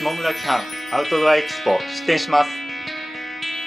下村キャンアウトドアエキスポ出店します。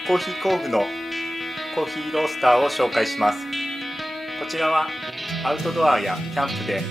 コーヒー工具のコーヒーロースターを紹介します。こちらはアウトドアやキャンプで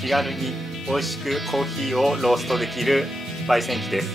気軽に美味しくコーヒーをローストできる焙煎機です。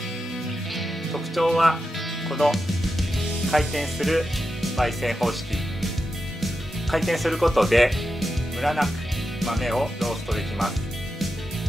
特徴はこの回転する焙煎方式。回転することでムラなく豆をローストできます。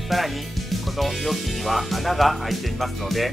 さらにこの容器には穴が開いていますので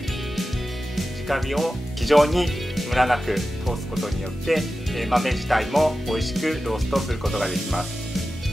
直火を非常にムラなく通すことによって豆自体も美味しくローストすることができます。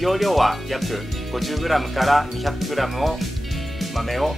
容量は約 50g から 200g を豆を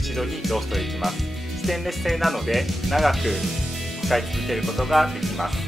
一度にローストできます。ステンレス製なので長く使い続けることができます。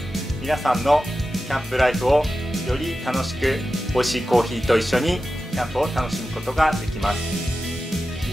皆さんのキャンプライフをより楽しく美味しいコーヒーと一緒にキャンプを楽しむことができます。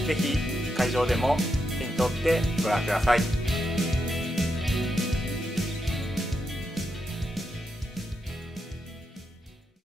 是非会場でも手に取ってご覧ください。